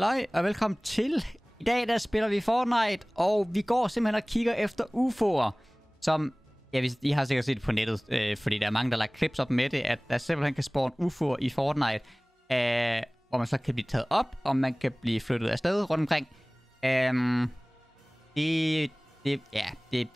Hej og velkommen til. I dag der spiller vi Fortnite, og vi går simpelthen og kigger efter UFO'er, som... Ja, vi, I har sikkert set det på nettet, øh, fordi der er mange, der lagt clips op med det, at der simpelthen kan spawne UFO'er i Fortnite, øh, hvor man så kan blive taget op, og man kan blive flyttet afsted rundt omkring. Um, det, det, ja, det,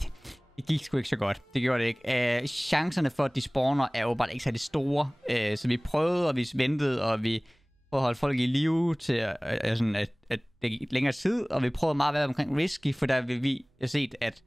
det gik sgu ikke så godt. Det gjorde det ikke. Øh, chancerne for, at de spawner, er jo bare ikke særlig store. øh, så vi prøvede, og vi ventede, og vi prøvede at holde folk i live til at, at, at, at det gik længere tid, og vi prøvede meget at være omkring risky, for der vil vi have set, at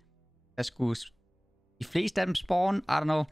der skulle de fleste af dem spawn, I don't know.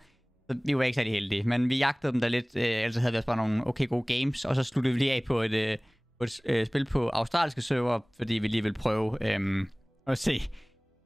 Så vi var ikke særlig heldige, men vi jagtede dem der lidt, øh, altså havde vi også bare nogle okay gode games, og så sluttede vi lige af på et, øh, på et øh, spil på australske server, fordi vi lige ville prøve øh, at se,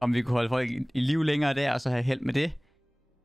om vi kunne holde folk i, i live længere der, og så have held med det.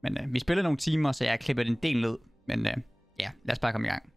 Men øh, vi spillede nogle timer, så jeg klipper en del ned, men øh, ja, lad os bare komme i gang.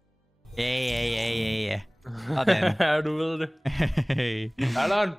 Ja, ja, ja, ja, ja. Sådan. ja, du ved det. hey. Allan!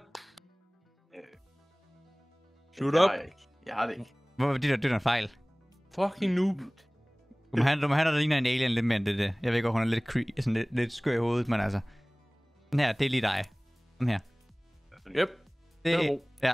Shoot Jeg up. Jeg har det ikke. Hvor var det der, det der en fejl? Fucking noob. Du må have, du må have, der ligner en alien lidt mere end det der. Jeg ved godt, hun er lidt, cre- sådan lidt, lidt skør i hovedet, men altså. Den her, det er lige dig. Kom her. Yep. Det, Den er god. ja.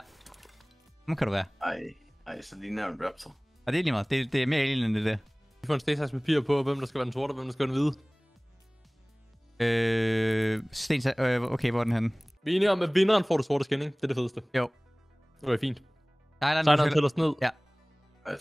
Kom kan du være. Ej, ej, så ligner en raptor. Og det er lige meget. Det, det er mere alien end det der. Vi får en stegsaks papir på, hvem der skal være den sorte, og hvem der skal være den hvide. Øh, Sten, øh, okay, hvor er den henne? Vi er enige om, at vinderen får det sorte skin, ikke? Det er det fedeste. Jo. Det var fint. Thailand, Så er der tæller os ned. Ja.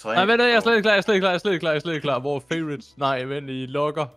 Nej, vent, jeg er slet ikke klar, jeg er slet ikke klar, jeg er slet ikke klar, jeg er slet ikke klar. Hvor favorites? Nej, vent, I logger. Okay,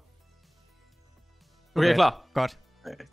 okay. jeg er klar. Godt.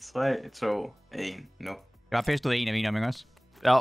3, 2, 1, nu. Det var af en af mine om, ikke også? Ja.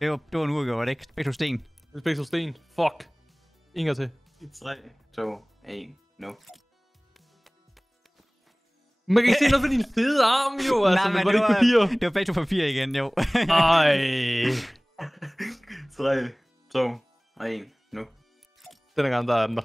Det var, det var en uafgjort, var det ikke? To sten. Respekt til sten. Fuck. Ingen til. 3, 2, 1, nu. Man kan ikke se noget for din fede arm, jo. Altså, men var det ikke papir? Det var begge to papir igen, jo. Ej. 3, 2, 1, nu. Denne gang, der er den der.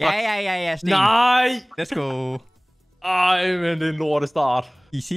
ja, ja, ja, ja, sten. Nej! Let's go. Ej, men det er en lorte start. Easy.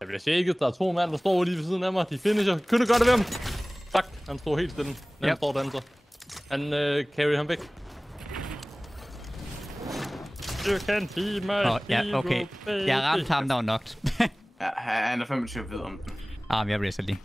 Jeg bliver shaket. Der er to mænd, der står lige ved siden af mig. De finisher. Kunne du gøre det ved ham? Tak. Han står helt stille. Han Yep. står og danser. Han øh, carry ham væk. You can be my Nå, ja, okay. baby. Jeg ramte ham, der var knocked. Ja, han er 25 ved om den. ah, men jeg bliver så lige.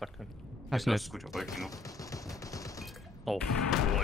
Tak. Tak Jeg kan lidt. også skudt i ryggen nu. Åh, oh,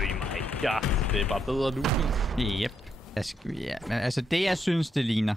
my god. Det er bare bedre nu. Yep. Jeg skal, ja. Men altså, det jeg synes, det ligner,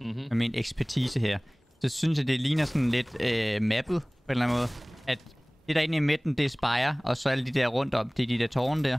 Mhm. med min ekspertise her, så synes jeg, det ligner sådan lidt øh, mappet, på en eller anden måde. At det der inde i midten, det er Spire, og så alle de der rundt om, det er de der tårne der.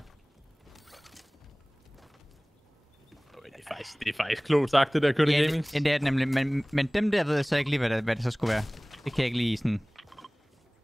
Okay, det, er faktisk, det er faktisk klogt sagt, det der Kønne Ja, Gaming. det, ja, det er det nemlig, men, men dem der ved jeg så ikke lige, hvad det, hvad det så skulle være. Det kan jeg ikke lige sådan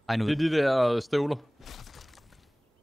regne ud. Det er de der støvler.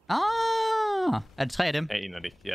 Ah, er det tre af dem? Jeg aner det ikke. Ja,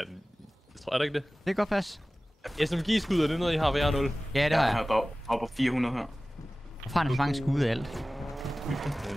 det tror jeg da ikke det. Det kan godt passe. SMG-skud, er det noget, I har ved jer 0? Ja, det Ja, har jeg jeg. har op på 400 her. Hvorfor har han så mange skud af alt?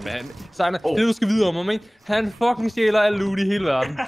Men han, Sejner, Oh. det du skal vide om ham, ikke? Han fucking stjæler al loot i hele verden.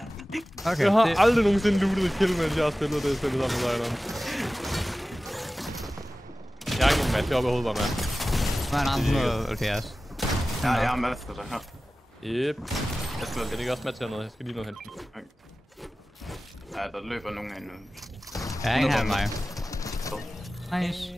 Okay, Jeg har det, aldrig nogensinde lootet et kill, mens jeg har spillet det spillet sammen med Sejner. Jeg har ikke nogen match, jeg er oppe i hovedet bare, mand. er han ramt 170. Ja, jeg har masser der her. Yep. Jeg skal Jeg ligger også match hernede, jeg skal lige nå hen. Ja, der løber nogen af nu. Ja, en her med mig. Nice.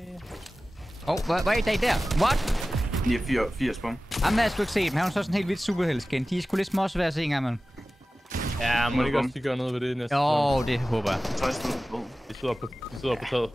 Åh, oh, hvor er I dag der? What? 89 på. Jamen, jeg skulle ikke se dem. Han har så sådan helt vildt superheltskin. De sgu lidt små svære at se engang, mand. Ja, må ikke også de gøre noget ved det næste Jo, det håber jeg. 60 på. De sidder på, de sidder på taget.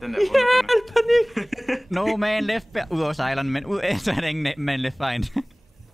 Den der bunde. No man left behind. Udover sejleren, men ud af, så er der ingen man left behind.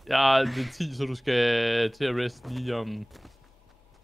Ja, det er 10, så du skal til at rest lige om...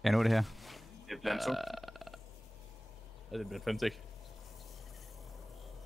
jeg nå det her. Det er blandt to. Ja, det bliver 5 ikke.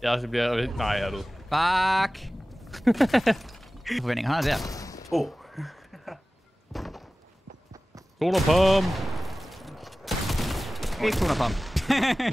Ja, så bliver jeg... Nej, jeg er død. Fuck. Forventning, han er der. Åh. Sonar pump! Ikke 200 pump.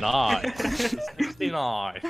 Nej. Det nej.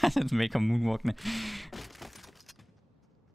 Han som ikke kommer moonwalkende.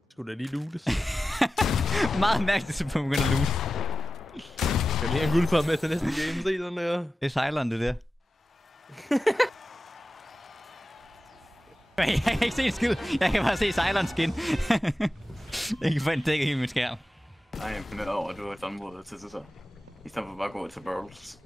Skulle da lige lootes. Meget mærkeligt, at man begynder at loot. Skal lige have en guldpap med til næste game. Se den der. Det er sejleren, det der. Jeg kan ikke se en skid. Jeg kan bare se sejlerens skin. jeg kan få en dække hele min skærm. Jeg er imponeret over, at du har done mod til det så. I stedet for bare at gå til Burls.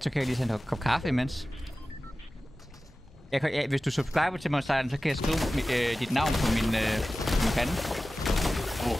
Så kan jeg lige tage en kop kaffe imens. Jeg kan, ja, hvis du subscriber til mig, Sejren, så kan jeg skrive øh, dit navn på min, øh, på min pande. Åh. Oh.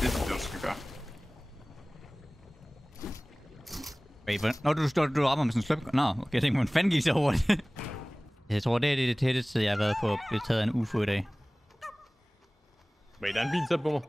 Det synes jeg, du skal gøre. Wait, hvordan- Når du står, du rammer med sådan en sløb... Nå, okay, jeg tænkte, hvordan fanden gik så hurtigt? jeg tror, det er det, tætteste, jeg har været på at blive taget af en UFO i dag. Wait, der er en bil tæt på mig.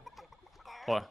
Tror jeg.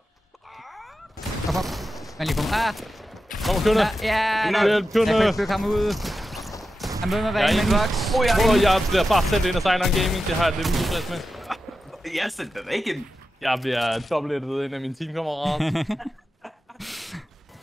Kom op. Vent lige på mig. Ah! Kom og kørende. Ja, ja, Nå, der, hjælp, jeg kunderne. kan ikke komme ud. Han møder mig Jeg er bag min boks. Åh, jeg er jeg bliver bare sendt ind af Sejleren Gaming. Det har jeg lidt utilfreds med. Jeg sendte dig ikke ind. Jeg bliver dobblettet ind af mine teamkammerater.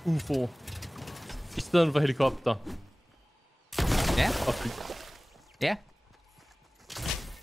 UFO. I stedet for helikopter Ja, og fly. ja.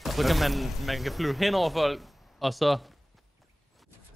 Og så kan man, man kan flyve hen over folk, og så...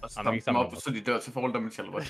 Og så dem op, så de dør til forhold damage helbred.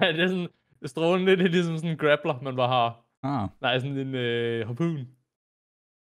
Ja, det er sådan... Strålen lidt det er ligesom sådan en grappler, man bare har. Ah. Nej, sådan en øh, harpoon.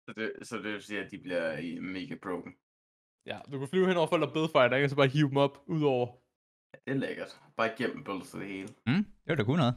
så, det, så det vil sige, at de bliver mega broken. Ja, du kan flyve hen over folk, der bedfighter, ikke? Og så bare hive dem op ud over. Det er lækkert. Bare igennem bullets og det hele. Mm, det var da kun noget.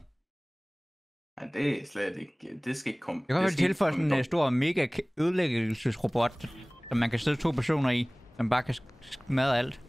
Nej, det er slet ikke... Det skal ikke komme. Det kan godt tilføjer sådan en stor mega ødelæggelsesrobot, som man kan sidde to personer i, som bare kan smadre alt.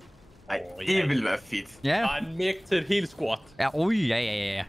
Nej, det ja. ville være fedt. Ja, Der er en mæk til et helt squat. ja, ui, ja, ja, ja, ja.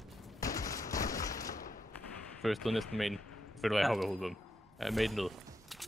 Først stod næsten main. Ved du hvad, jeg hopper hovedet på dem. Jeg er main ned.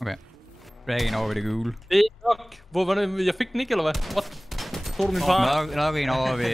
Okay. Dragon over ved det gule. Det er nok. Hvor var det? Jeg fik den ikke, eller hvad? What? Tror du min far? Nok, nok en over ved...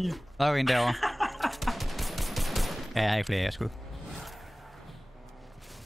Uh, nok en derovre. Ja, jeg har ikke flere, jeg skud.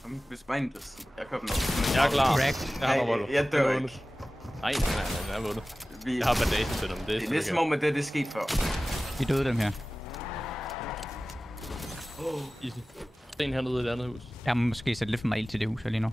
Kom, Hvis en Jeg køber den. Jeg er klar. Cracked. Jeg har Nej, vundet. jeg dør ikke. Nej, nej, nej, jeg har vundet. Vi, Jeg har bandage til dem. Det er, det er lidt som om, at det, det er sket før. Vi døde dem her. Easy. En hernede i et andet hus. Jeg må måske sætte lidt for meget ild til det hus her lige nu.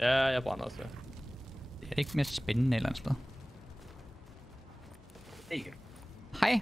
Ja, jeg brænder også, ja. Det er ikke mere spændende et eller andet sted. Ikke. Hej.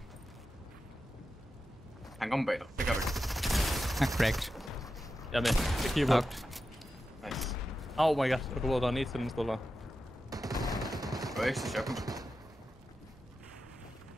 Han kommer bag dig. Det gør du ikke. Er cracked. Jeg er med. Jeg kigger på. Knocked. Nice. Oh my god. Jeg kunne der er ned til den sted der. Det var ekstra chok.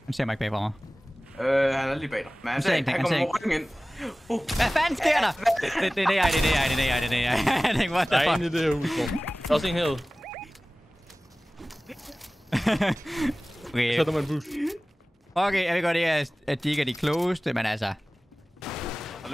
Han ser mig ikke bagfra mig. Øh, han er lige bag dig. Men han, han han kommer ryggen ind. Uh, Hvad fanden sker der? Det, det, det er det, jeg, det er det, jeg, det er det, jeg, det er det, jeg. Jeg tænker, what Der the er en fuck? i det her hus. Der er også en herude. Okay, Sætter man en boost. okay, jeg ved godt, er, at de ikke er de klogeste, men altså...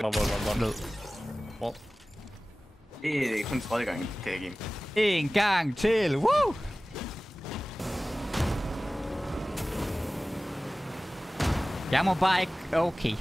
Hvor, hvor, hvor, hvor. Blød. Hvor. det er kun tredje gang i det her game. En gang til, woo! Jeg må bare ikke... Okay.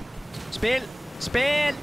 Spil! Spil!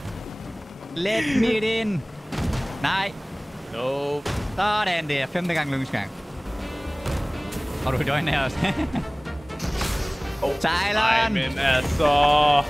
Let me in! Nej, No. sådan der. Femte gang lykkensgang. Og du join her også. Oh. Thailand! Nej, men altså...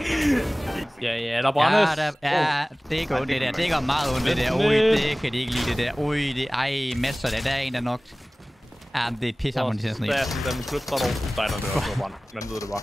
Ja, ja, der brændes. Ja, der, ja, det går ondt det der. Det går meget ondt det der. Ui, det kan de ikke lide det der. Ui, det, ej, masser der. Der er en, der nok. Ja, men det er pisse harmoniseret sådan der en. er sådan, der med klip, der er dog. Nej, der er også brændt. Man ved det bare.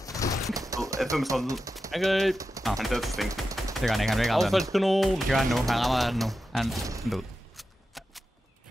Oh, 35 hvid. Angreb. Han dør til stænk. Det gør han ikke. Han vil ikke ramme den. Affaldskanon. Det gør han nu. Han rammer den nu. Han er død.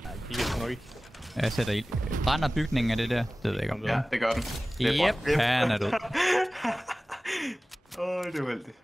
Nej, det kan nok ikke. Jeg sætter ild. Brænder bygningen af det der? Det ved jeg ikke om. Ja, det gør den. Det er Yep, han er død. Åh, oh, det er uheldigt.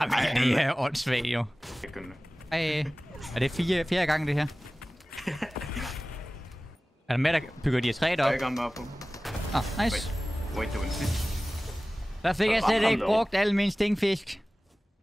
Ej, det er åndssvagt jo. Jeg Ej, er det fire, fjerde gang det her? Er der med, der bygger de her træet Jeg op? er gang med på. Oh, nice. Wait, en sidst. Der fik jeg slet ikke brugt alle mine stingfisk.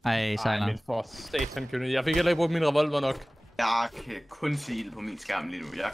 Ej, Ej, sejler. men for satan, kønne. Jeg fik heller ikke brugt min revolver nok. Jeg kan kun se ild på min skærm lige nu. Jeg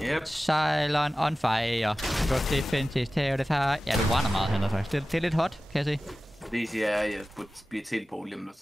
kan... Yep. Sejleren on fire. Godt defensivt her, det her. Ja, du brænder meget hernede faktisk. Det, det er lidt hot, kan jeg se. Det siger jeg, at jeg burde blive til på lige om lidt.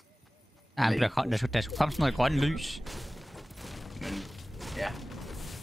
Ja, men der, kom- der, skulle, der skulle komme sådan noget grønt lys. Men ja,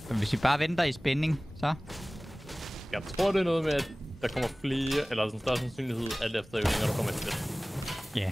Men hvis vi bare venter i spænding, så... Jeg tror, det er noget med, at der kommer flere, eller sådan større sandsynlighed, alt efter jo længere du kommer til det. Ja,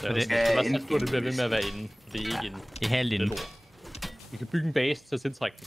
Så det skal er bare enten- sådan, at det bliver ved med at være inde, og det er ikke inde. i halvt Det er inden. lort. Vi kan bygge en base til at tiltrække den.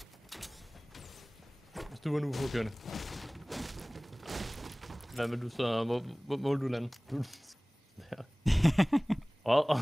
Hvis du var nu på kørende. Hvad vil du så... Hvor, hvor, hvor vil du lande? Du... Ja. Og, og,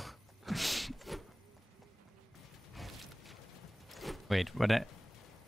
Wait, hvordan...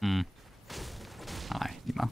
Mm. Nej, lige meget.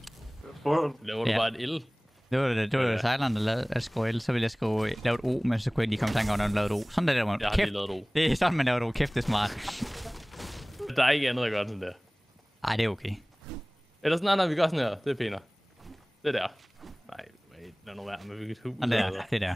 laver du Ja. bare et el? Det var det, det var Ja. det sejleren, der lavede at skrive L, så ville jeg skrive, lave et O, men så kunne jeg lige komme i tanke om, når den lavede et O. Sådan der, der man, Jeg har kæft, lige lavet et O. det er sådan, man laver et O. Kæft, det er smart. Der er ikke andet at gøre sådan der. Ej, det er okay. Eller sådan, nej, nej, vi gør sådan her. Det er pænere. Det der. Nej, lad nu være med at bygge et hus. Sådan der, det der.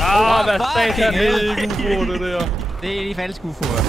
Ah, hvad fucking satan er ufo, det der. Det er de falske UFO'er.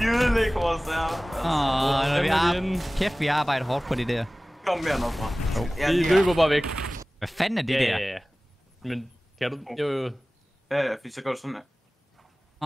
De ødelægger vores server. Åh, når vi Hvor de ar- henne? kæft, vi arbejder hårdt på det der. Kom mere noget fra. Ja, De løber bare væk. Hvad fanden er det Ja, der? ja, ja. Men kan du... Jo, jo. Ja, ja, fordi så går det sådan her.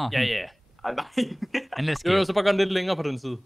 Åh, Ja, ja. Ej, nej. Han er jo, så bare gør den lidt længere på den side.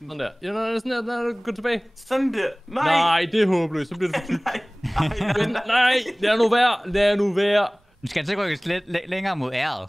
Nej, sådan. Der. Ja, nej, sådan der. Nej, gå tilbage. Sådan der. Nej. Nej, det er håbløst. Så bliver det for tykt. Nej. Nej. Men, nej, lad nu være. Lad nu være. Nu skal han så rykkes lidt læ- længere mod æret.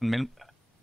Mellem...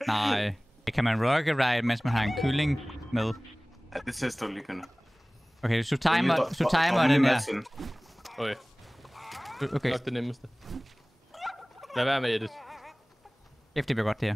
Nej. Det kan man rocket ride, mens man har en kylling med. Ja, det tester du lige kun. Okay, du timer, du timer den her. Okay, Okay, nok det nemmeste. Lad være med edit. efter det bliver godt det her.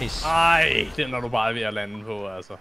Pis. Ej, den er du bare ved at lande på, altså.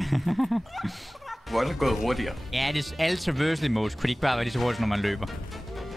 Hvor er det gået hurtigere? Ja, det er alle traversely modes. Kunne de ikke bare være lige så hurtigt, når man løber?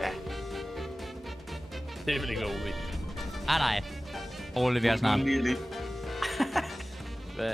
Ja. Det vil ikke være OV. Ah, nej. Ole, vi er snart. Lige lidt. Hvad?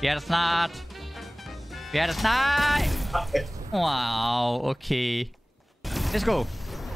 Vi er der snart. Vi er der snart. Wow, okay. Let's go.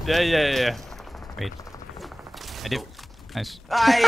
Ja, ja, ja. Wait. Er det... Nice. Ej,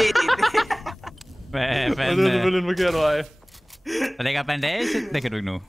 Hvad Og det er fanden? øh, selvfølgelig en forkert vej. Der ligger bandage. Det kan du ikke nu.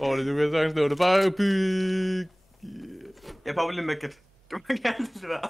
Åh, oh, det du kan sagtens nå det. Bare byg. jeg bare lige mækket. Du må gerne det være.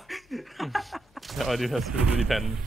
Der var de her skudt lidt i panden.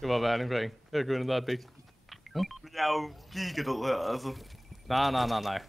Det var værre omkring. Jeg går ind der er big. Men jeg er jo gigadød her, altså. Nej, nej, nej, nej.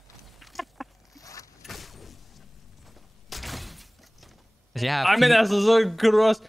Altså, jeg har... Ej, men altså, så kan du også...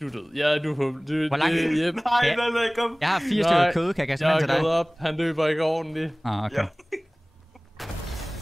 Du er død. Ja, du er. Du, Hvor langt- Det, yep. Nej, nej, nej, kom. Jeg har fire stykker kød. Kan jeg kaste Jeg er til dig? gået op. Han løber ikke ordentligt. Ah, okay. Ja.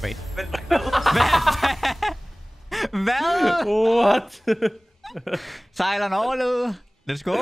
Wait. Men, Hvad? What? Sejleren overlevede. Let's go.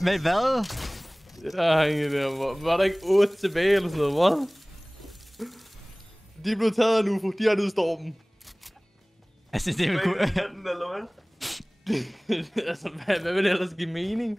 Men, hvad? Jeg har ingen idé om, hvor- Var der ikke 8 tilbage eller sådan noget? What? De er blevet taget af en UFO. De har stormen. Altså, det er vel cool. altså, hvad, hvad vil det ellers give mening?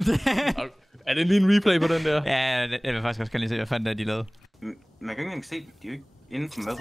Er det lige en replay på den der? ja, det- jeg vil faktisk også gerne lige se, hvad fanden det er, de lavede. Man kan ikke engang se dem. De er jo ikke inden for madet.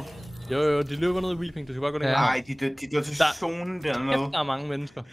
Jo, jo, de løber ned i Weeping. Du skal bare gå den Ja. Nej, de, de, de dør til Der- zonen Kæft, dernede. der er mange mennesker.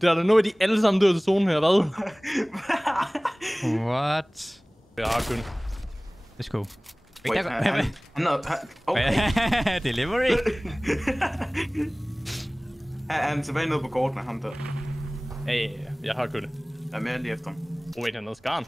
Der er der noget, de alle sammen dør til zonen her, hvad? What? Jeg har kun. Let's go. Wait, Wait, han, han, han, er- han, okay. Delivery? Er er han tilbage nede på kortene, ham der? Ja, ja, ja. Jeg har kun. Der er mere lige efter ham. Oh, wait, han havde skarn.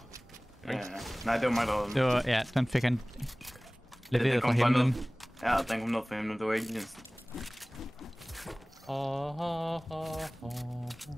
Ja, ja. Nej, det var mig, der Det var, ja, den fik han leveret fra kom bare himlen. ned. Ja, den kom ned fra himlen. Det var ikke aliens.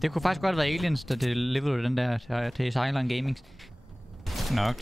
Det kunne faktisk godt være aliens, der deliverede den der til, til Cylon Gaming. Nok.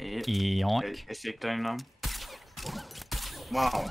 Jeg, I jeg, jeg siger ikke derinde om. Wow.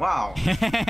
Wow.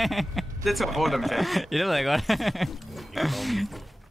det tog hårdt dem til. ja, det ved jeg godt.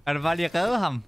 Har du bare lige reddet ham?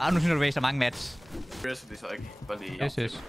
Ah, nu synes jeg, du waster mange mats. Rest det så ikke. Bare lige. Yes, yes.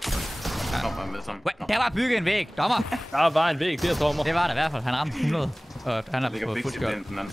Kom bare med sammen. Der var bygget en væg, dommer. Der var en væg, det er tommer. Det var der i hvert fald. Han ramte 100. Og han Der fået big fuld skjold.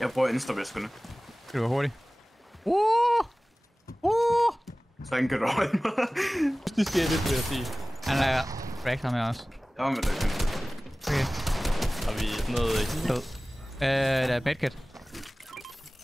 Jeg bruger insta nu. Det var hurtigt. Uh! Uh! Så han kan du holde mig. Det sker lidt, vil jeg sige. Han er reactor med os. Jeg var med dig. Okay. Har vi sådan noget? Fed. Øh, der er medkit.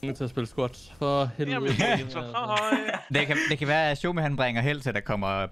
Nu til at spille squats. For helvede. Jamen, så hej. Det kan, det kan være, at Shumi han bringer held til, at der kommer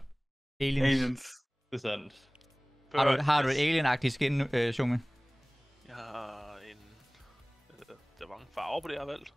aliens. Aliens. Det er sandt. Har du, har du et alien-agtigt skin, øh, Shumi? Jeg har en... Øh, der er mange farver på det, jeg har valgt.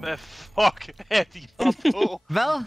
Hvad fuck er de der på? Hvad?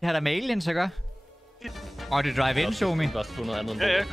Det har der med aliens at gøre. Og det drive in, Shumi. Jeg har også fundet andet end ja, ja.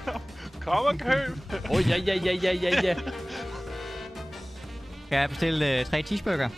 Kom og køb. Åh, oh, ja, ja, ja, ja, ja, ja. Kan jeg bestille øh, tre cheeseburger?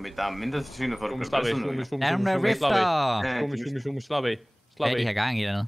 Men der er mindre sandsynlighed for, at du Shumi, kan slap af, noget. Er slap af. Ja, Shumi, Shumi, Shumi, slap af. Slap Ja, de af. har gang i det andet.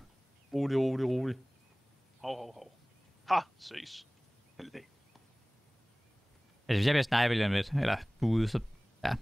Rolig, rolig, rolig. Hov, hov, hov. Ha, ses. Heldig. Altså, hvis jeg bliver sniper lidt, eller bude, så... Ja. Åh,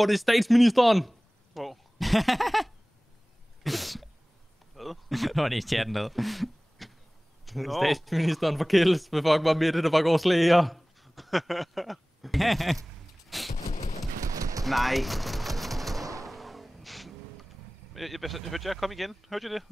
oh, det er statsministeren! Wow. var det i chatten der. Nå. Statsministeren forkældes. Hvad fuck var med det, der bare går slæger? Nej. Jeg, jeg, jeg, hørte jeg komme igen? Hørte jeg det?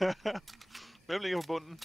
Hvem ligger på bunden?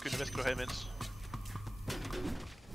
Kønne, hvad skal du have imens?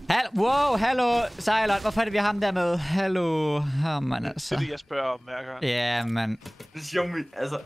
Hal wow, hallo, Sejlert. Hvorfor er det, vi har ham der med? Hallo. Oh, man, Det altså. er det, jeg spørger om hver gang. Ja, man. Show me. Altså,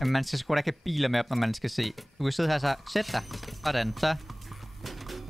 Jamen, Man skal sgu da ikke have biler med op, når man skal se. Du kan sidde her så. Sæt dig. Sådan, så.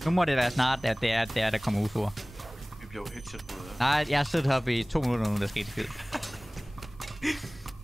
Nu må det være snart, at det er, det er der kommer UFO'er. vi blev headshot på det. Nej, jeg har siddet heroppe i to minutter nu, der skete skid.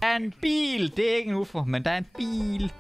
Der er en bil! Det er ikke en UFO, men der er en bil.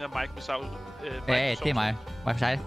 Ligner Mike savs. Øh, Mike Ja, det er mig.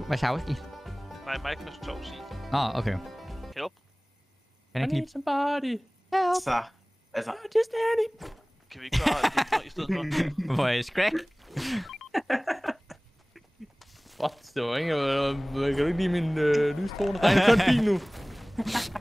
Wachowski. Nej, Mike med sovs i. Nå, okay. Help. Kan I jeg ikke need somebody. Så, altså, Just Annie. Kan vi ikke bare det i stedet for? Hvor er Scrack? What? Det var ikke... Øh, kan du ikke lide min øh, lystrone? Nej, han en bil nu.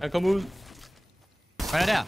Han kommer ud. Hvad er der?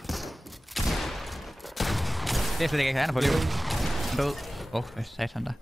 Det er slet ikke, han er på liv. Han er død. Åh, oh, hvad satan der?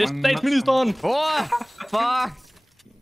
Det er statsministeren. Åh, oh, fuck!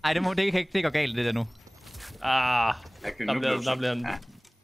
Ej, det, må, det, kan ikke, det går galt, det der nu. Ah, jeg der bliver, blive der bliver, Ja.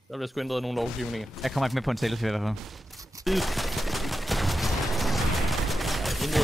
der bliver sgu ændret nogle lovgivninger. Jeg kommer ikke med på en selfie i hvert fald.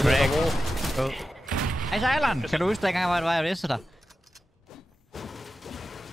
Crack. Hej, Sejleren! Kan du huske, dengang jeg var, var jeg vidste dig?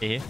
Ja.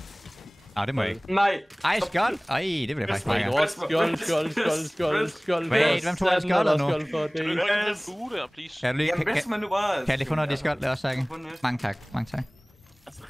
Nå, det må jeg ikke. Nej. Ej, skjold! Ej, det vil jeg faktisk meget gerne. Skjold, skjold, skjold, skjold, skjold. Wait, hvem tog alle skjoldet nu? Kan du det. ikke bue der, please? Kan du lige... Kan, kan, man nu bare... kan jeg lige få noget af det skjold der også, Sakke? Mange tak, mange tak.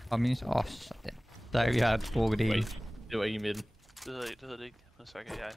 Og minus... Åh, oh, sådan. Der er vi har drukket det hele. Det var ikke i midten. Det hedder, det hedder det ikke. Men så kan jeg.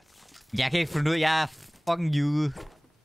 Jeg kan ikke finde ud af, jeg er fucking jude.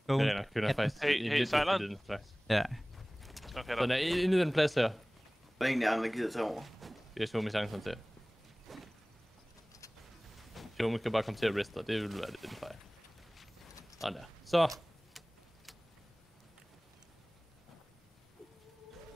Oh. Den er, kører faktisk. Hey, hey, slags. Ja. Okay, Så den der. er inde i den plads her. Der er ingen andre, der gider tage over. Det er Xiaomi chancen til. Xiaomi skal bare komme til at reste, og det vil være det, den fejl. Sådan der. Så.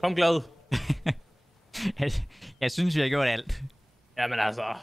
Kom glad. jeg, synes, vi har gjort alt. Jamen altså.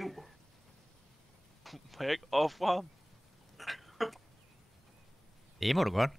Jo. Må jeg ikke ofre ham? Det må du godt.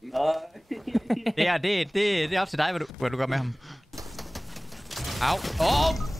Nej. Det er, det, det, det er op til dig, hvad du, hvad du gør med ham. Au. Oh,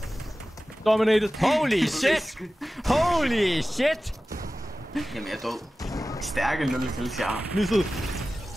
Dominated. holy shit! Holy shit! Jamen, jeg er død. Stærke nul kills, jeg har. Misset.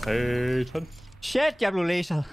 Satan. Shit, jeg blev laseret.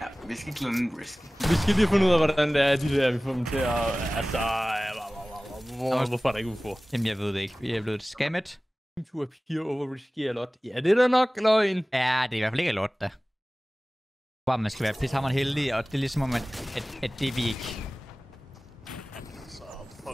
Ja, vi skal ikke lade den risk. Vi skal lige finde ud af, hvordan det er, de der, vi får dem til at... Altså... Hvor, hvorfor er der ikke UFO? Jamen, jeg ved det ikke. Vi er blevet skammet. To appear over risky a lot. Ja, det er da nok løgn. Ja, det er i hvert fald ikke lot, da. Bare man skal være pissehammerende heldig, og det er ligesom om, at, at, at det vi ikke.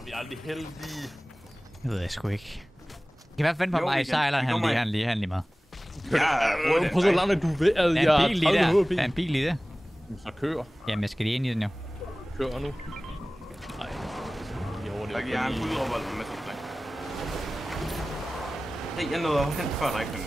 Så vi aldrig heldige. Det ved jeg sgu ikke. Jeg kan i hvert fald vente på Jo, mig i kan. sejler, Vi han lige, han lige, han lige meget. Ja, Prøv så langt, at du er ved, at Der jeg er har en bil lige 30 der. HP. Der er en bil lige der. Så kør. Jamen, jeg skal lige ind i den jo. Kør nu. Nej. Vi overlever Tak, jeg har en lige. budrevolver med. Hey, jeg nåede hen før dig, Knud.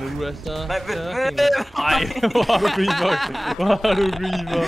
Finder du altså? Nej, vent, vent. Nej, hvor er du greener. Hvor er du greener.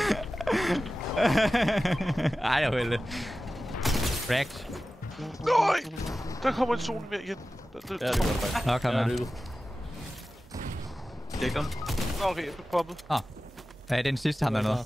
Ej, det var heldigt. Cracked. Nej! Der kommer en zone mere igen. Der, der, Ja, det gør det faktisk. Jeg er her. løbet. Dækker. Nå, okay, jeg blev poppet. Hvad er den sidste, ham der noget?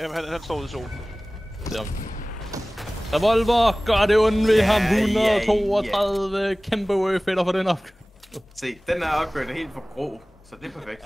Jamen, han, han står ude i zonen. Ja. Revolver, gør det ondt ved Ja, ham. ja, 132 kæmpe wayfitter for den op. Se, den er upgrade helt for grå, så det er perfekt.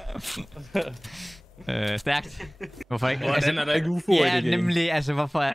Øh, stærkt. Hvorfor ikke? Åh, den er der ikke UFO'er i Ja, det game. nemlig, altså hvorfor...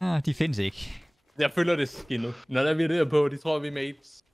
er- Ah, de findes ikke. Jeg føler det skinnet. Når der er vi der på, de tror vi er mates.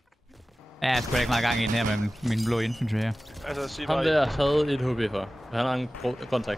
Ja, jeg skulle ikke meget gang i den her med min, blå infantry her. Altså, sig Ham bare... der havde et HB for. Han har en grøn tag.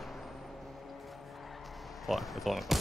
Tror jeg. Jeg tror han er grøn.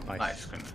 Nice. Nej, skønt.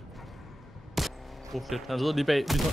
Oh shit, han sidder lige bag. Lige så.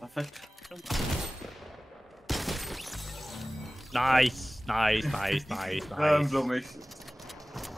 Perfekt. Nice, nice, nice, nice, nice. blå mix.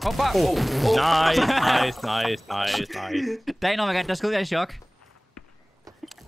Hoppa! Oh, nice, nice, nice, nice, nice. Der er en omgang, der skød jeg i chok.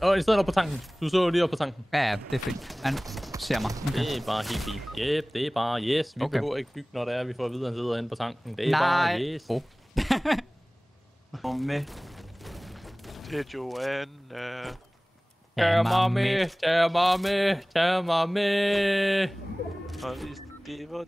Åh, oh, i stedet op på tanken. Du så lige op på tanken. Ja, ja, det er fint. Han ser mig. Okay. Det er bare helt fint. Yep, det er bare yes. Vi Okay. behøver ikke bygge, når det er, vi får at vide, at han sidder inde på tanken. Det er Nej. bare yes. Oh. Kom med. Det er Joanne. Tag mig med, tag mig med, tag mig med. Og hvis Det er var,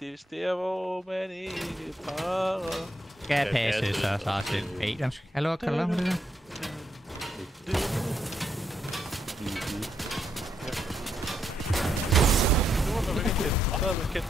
det steder, ikke parer. Skal passe så så til Adams. Hallo, kan du lave det der?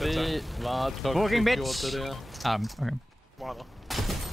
Det bitch! Det der. Ah, okay.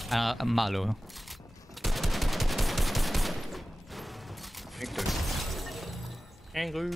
Han er meget Angry.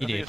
I did.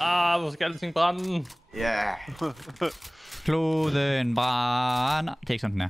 Ah, hvor skal alting brænde? Ja. Kloden brænder. Det er ikke sådan, den er.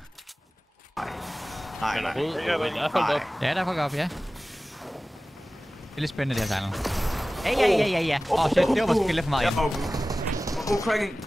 Nej, nej. rød, Det er men i hvert fald Nej. op. Ja, der er folk op, ja. Det er lidt spændende, det her sejler. Ja, ja, ja, ja, ja. Åh, oh, shit, det var måske lidt for meget Ja, oh, oh, cracking.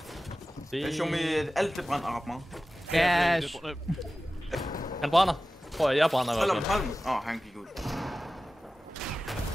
Det... Show me alt det brænder ret meget. Ja, Han brænder. Tror jeg, jeg brænder i Hold hvert ham, fald. hold ham. Åh, han gik ud.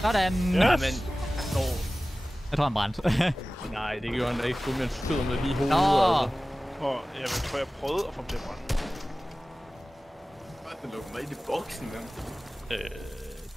sådan. Ja, men... Jeg tror, han brændte. nej, det gjorde han da ikke. Kun man skyder med lige hovedet, Nå. altså. Og jeg tror, jeg prøvede at få dem til at brænde. Det lukker mig ind i boksen, hvem? Øh,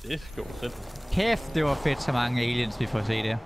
det skal jo selv. Kæft, det var fedt, så mange aliens, vi får se der.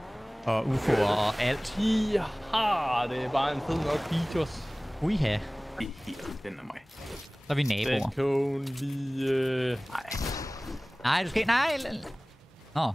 Og UFO'er og alt. Har det bare en fed nok features. Uiha. Den er mig. Så er vi naboer. Den kun lige... Øh... Nej. Nej, du skal ikke... Nej! Nå.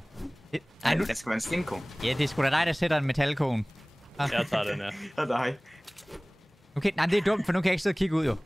Det, Nej, nu, det skal være en stenkone. ja, det er sgu da dig, der sætter en metalkone. Jeg tager den her. Og dig. Okay, nej, det er dumt, for nu kan jeg ikke sidde og kigge ud, jo.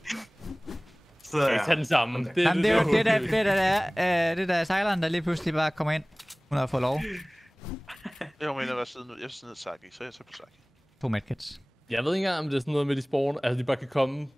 Så Jeg ja. tage den sammen. Det, Jamen, det er jo det, der, det, der, er, øh, det der er sejleren, der lige pludselig bare kommer ind. Hun har fået lov. Jeg mener, at være siden ud. Jeg er siden ud Saki, så er jeg så på Saki. To medkits. Jeg ved ikke engang, om det er sådan noget med de spawn. Altså, de bare kan komme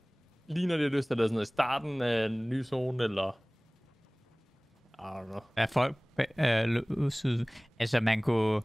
lige når de har lyst, eller sådan noget i starten af en ny zone, eller... I don't know. Er folk øh, løsyd? Altså, man kunne...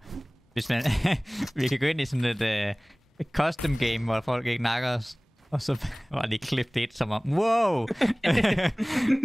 Hvis man... vi kan gå ind i sådan et øh, et custom game, hvor folk ikke nakker os. Og så var det klippet et som om, wow!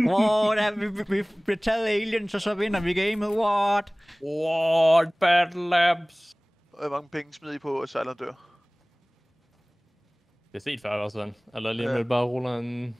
wow, der, vi, vi, vi bliver taget af aliens, og så vinder vi gamet, what? What? Battle Labs! Hvor mange penge smider I på, at sejleren dør? Det er set før også sådan. Eller lige om Ja. bare ruller en...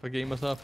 På gamers op.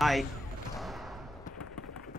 Nej.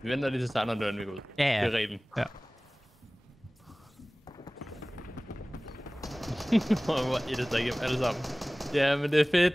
Vi venter lige til starten, når vi går ud. Ja, Det er ja. reglen. ja. Hvor er det der igennem alle sammen. Ja, men det er fedt.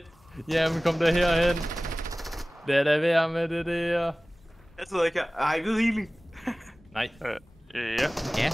Jamen, kom der herhen. Lad da være med det der. Jeg sidder ikke her. Ej, ved healing. Nej. Øh, ja. Ja.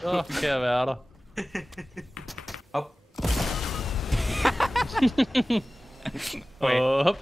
Så kan jeg være der. Op. Okay.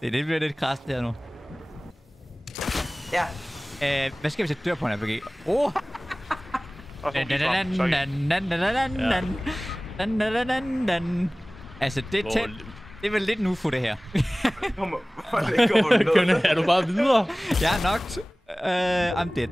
Det, det bliver lidt krast her nu. Ja. Øh, hvad skal vi sætte dør på en RPG? Oh! Altså, det er tæt. Det er vel lidt nu for det her. Kønne, er du bare videre? Jeg er nok. Uh, I'm dead.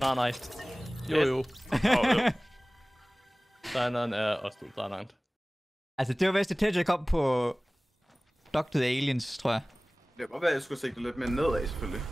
Nej, nice. Jo, jo. Steineren er også du, Steineren. Altså, det var vist det tæt, jeg kom på Doctor Aliens, tror jeg. Det kan godt være, at jeg skulle sigte lidt mere nedad, selvfølgelig.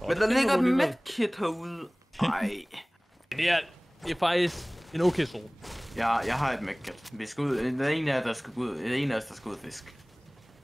Nå, Men der ligger er et medkit herude. Nej. Det er, det er faktisk en okay zone. Jeg, jeg har et medkit. Vi skal ud. Der er en af jer, der skal ud. Det er en af os, der skal ud fisk.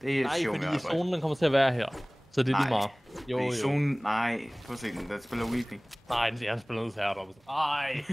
Det er Nej, fordi arbejde. zonen den kommer til at være her. Så det er lige Nej. meget. Jo, I jo. zonen, nej. Prøv at se den. Der spiller Weeping. Nej, det er han spiller ned til heroppe. Nej.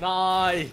Nej.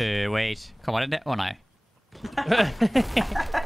Øh, wait. Kommer den der? Åh, oh, nej.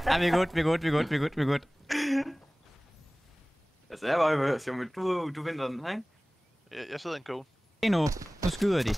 Nej, vi er godt, vi er godt, vi er godt, vi er godt, vi er godt. Altså, jeg var jo hørt, men du, du vinder den, ikke? jeg, jeg sidder i en kone. Se nu. Nu skyder de.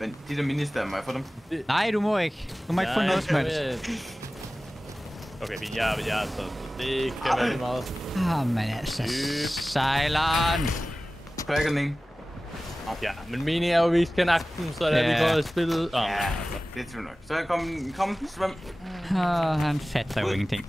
Men de der minister, må jeg få dem? Nej, du må ikke. Du må ikke få noget som helst. Okay, fint. Jeg, jeg er så det kan være lige meget. Ah, men altså. Dyb. Sejleren. Cracker Ja, men meningen er jo, at vi skal nakke dem, så det er Ja. lige for at spille. Oh, Ja, det er true nok. Så kom, kom, svøm. Ah, han fatter jo ingenting.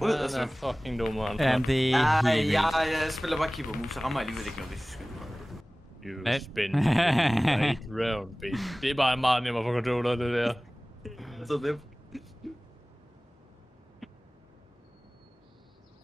Ud Han og er svøm. fucking dum, han. Jamen, det er Nej, helt vildt. jeg, jeg spiller bare keeper move, så rammer jeg alligevel ikke noget, hvis jeg skyder. You Hvad? spin right round, baby. Det er bare meget nemmere for controller, det der. Så det.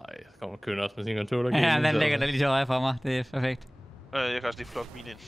Ej, så kommer Køn også med sin controller. Ja, den så- ligger der lige til højre for mig. Det er perfekt. Øh, jeg kan også lige flokke mine ind.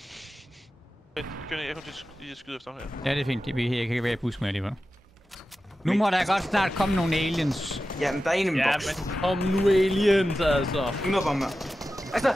Gør jeg kunne lige skyde efter ham her. Ja, det er fint. Vi jeg kan være bus med alligevel. Nu må der godt snart komme nogle aliens. Jamen, der er en i min Ja, boks. men kom nu aliens, altså. 100 bomber. Altså,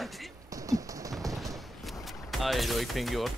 Ej, det var ikke pænt gjort.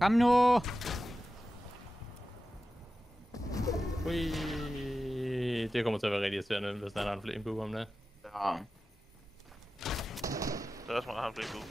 Kom nu! Ui. Det kommer til at være rigtig irriterende, hvis der er en flame på om det. ja. Der er også mange, der har en flame boom.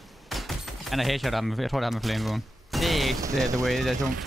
Han er headshot ham. Jeg tror, det er med flamebone. Det er ikke det er the way, det er sjovt.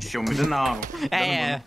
Show me den arm. Ja, ja.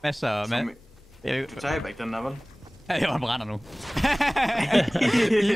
Hvad så, mand? Du taber ikke den der, vel? jeg var brænder nu.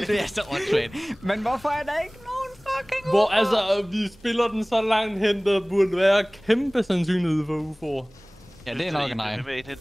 det er så åndssvagt. Men hvorfor er der ikke nogen fucking Hvor UFO'er? altså, vi spiller den så langt hen, der burde være kæmpe sandsynlighed for UFO'er. Ja, det er nok nej. Det med et hit.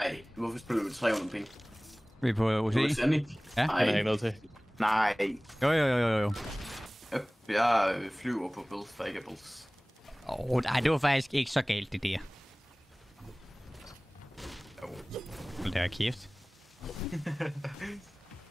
Ej, hvorfor spiller vi 300 penge? Vi er på OC. Du er Ja. Han er ikke Nej, noget til. nej. Jo, jo, jo, jo, jo. Jeg- flyver på Bills Vagables. Åh, oh, nej, det var faktisk ikke så galt, det der. Jo. Hold da kæft.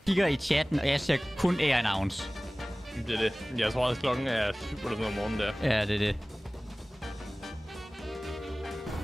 Kigger i chatten, og jeg ser kun air announce. Det er det. Jeg tror også klokken er 7 eller sådan om morgenen der. Ja, det er det.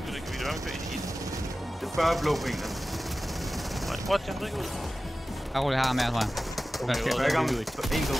Det kan vi da være med at køre et hit. Det er 40 blå ben. Der. Nej, what? Jeg ud. Roligt har med, tror jeg. Okay, skal- jeg ved ikke. En, to, en, to.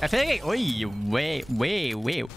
Jeg fik ikke... Ui, wow, wow, wow.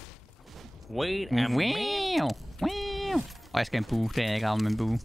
Wait a Wow, minute. wow. Og jeg skal en bue. Det er jeg ikke ramt med en bue.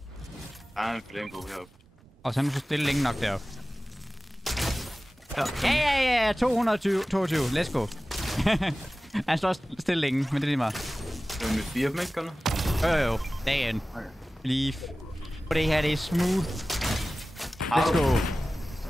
Der er en flame på heroppe. Og så er du så stille længe nok deroppe. Ja, ja, ja, 220, 22. Let's go. Han står stille længe, men det er lige meget. Det er med fire ikke, Gunnar? Jo, jo, jo. Dagen. Okay. Leaf. Og det her, det er smooth. Let's go.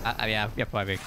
Ah, ah, jeg, jeg er på vej væk.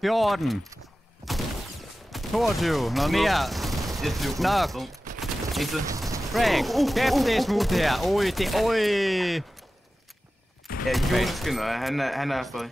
14. 22. Noget mere. Et flyv. Nok. To. En til. Crack. Kæft, det er smooth det her. Oj, det er... Oj. Ja, Jonas skinner. Han er, han er stadig.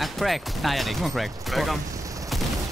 Ah, crack. Nej, jeg er det ikke. Nu er crack. Ham.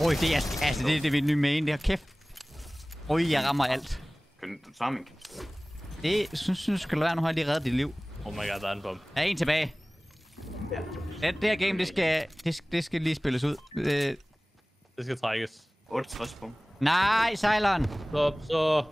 Oj, det er... Altså, det, det er mit nye main. Det her kæft. Oj, jeg rammer alt. Kan du tage min Det synes, synes skal du være. Nu har jeg lige reddet dit liv. Oh my god, der er en bomb. Der er en tilbage. Ja. Det, det her game, det skal, det, skal- det skal lige spilles ud. Øh, Det skal trækkes. 68 på. nej, Cylon. Så, så...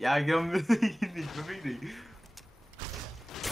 Jeg er gennem med i forbi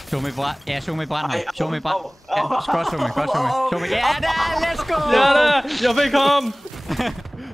Show me brand. Ja, show me brand. Ej, Show au, au. Ja, godt show me, godt show me. Show me. Ja, der, let's go. Ja da! Jeg fik ham!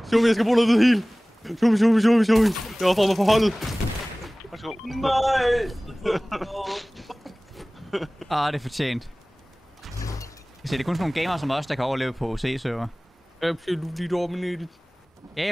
Show me, jeg skal bruge noget hvid heal. Show me, show me, show me, show me. Jeg var fra mig for holdet. Værsgo. Nej! Ah, det er fortjent. Jeg ser, det er kun sådan nogle gamere som os, der kan overleve på C-server. Absolutely dominated.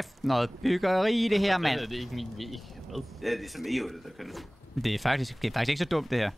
F, noget byggeri det her, mand. er det ikke min væg? Hvad? Det er ligesom EU, det der kan. Det er faktisk, det er faktisk ikke så dumt, det her.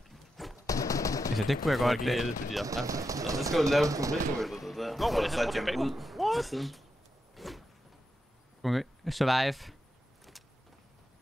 Altså, det kunne jeg godt lide. det, fordi jeg er Så skal du lave en tutorial på det der. Nå, det er jump ud What? til siden. Okay. Survive.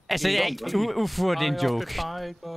Altså, er jeg, dumt, u- UFO, det er en joke.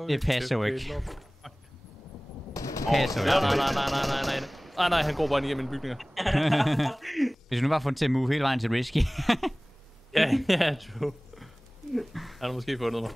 Det passer jo ikke. Passer jo Nej, nej, nej, nej, nej, nej, nej. Nej, nej, han går bare ind igennem mine bygninger. Hvis du nu bare får den til at move hele vejen til Risky. Ja, ja, true. Han har måske fundet mig.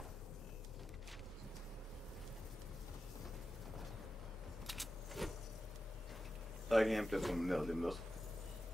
Der er ikke en, han bliver kombineret lige med os.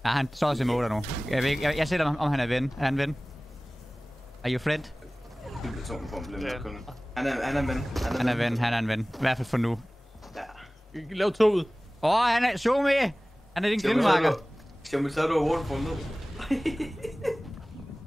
ja, han står også i motor nu. Jeg, ved, jeg, jeg sætter ham, om han er ven. Er han ven? Are you friend? Det bliver to på lige med Ja. kun. Han er, han er ven. Han er ven, han er en ven. I hvert fald for nu. Lav toget. Åh, oh, han er... Show me! Han er din grillmarker. Skal vi så er du for ned?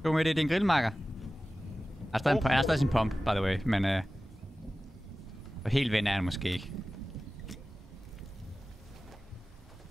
Show me, det er din grillmarker. Han har stadig, stadig sin pump, by the way. Men øh... og helt ven er han måske ikke.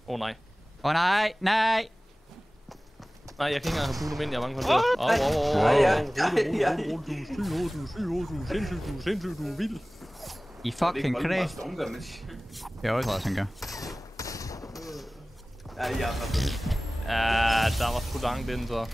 Åh oh, nej. Åh oh, nej, nej! Nej, jeg kan ikke engang have bunet ind, jeg er bange for det. Åh, åh, åh, åh, Nej, ja, åh, ja, ja. Du er syg, du er syg, du er sindssyg, du er sindssyg, du er vild. I fucking knæ. Jo, jeg tror også, han gør. Ja, jeg. Ja, der var sgu langt ind, så.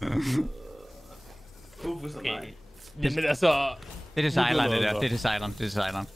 Nej? Jamen altså... Det er Cylon, det der. Det er Cylon, det er Cylon.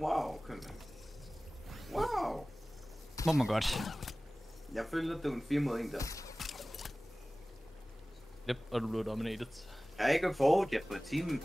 Wow, køn. Wow. Må man godt. Jeg føler, at det er en 4 mod 1 der. Yep, og du blev dominated. Jeg er ikke forud, jeg på et time,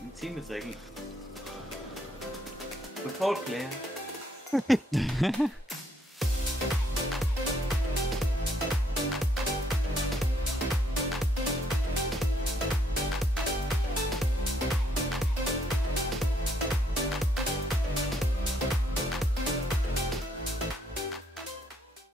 en time til Support player.